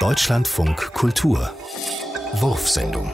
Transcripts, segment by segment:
Deutschlandfunk Kultur Wurfsendung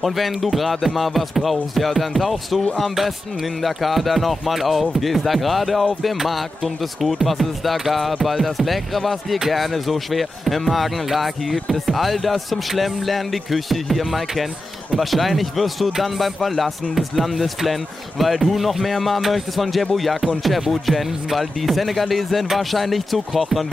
Und wenn du gerade mal was brauchst, ja, dann tauchst du am besten in der Kader nochmal auf. Gehst da gerade auf den Markt und ist gut, was es da gab. All das Leckere, was dir gerne so schwer im Magen lag. Gibt es all das zum Schlemmen, lern die Küche hier mal kennen. Wahrscheinlich wirst du dann beim Verlassen des Landes flennen, weil du noch mehr mal möchtest von Jebujak und Jebujen, weil die Senegalesen wahrscheinlich zu kochen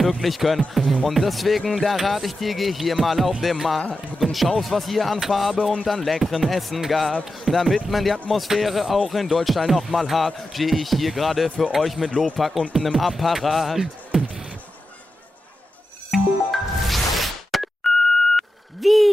wirklich können. Und deswegen, da rate ich dir, geh hier mal auf den Markt und schaust, was hier an Farbe und an leckeren Essen gab. Damit man die Atmosphäre auch in Deutschland noch mal hat, stehe ich hier gerade für euch mit Lopak und einem Apparat.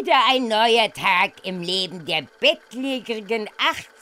Wieder ein neuer Tag im Leben der bettlägerigen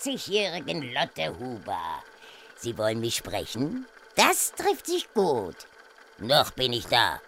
80-jährigen Lotte Huber. Sie wollen mich sprechen? Das trifft sich gut. Noch bin ich da.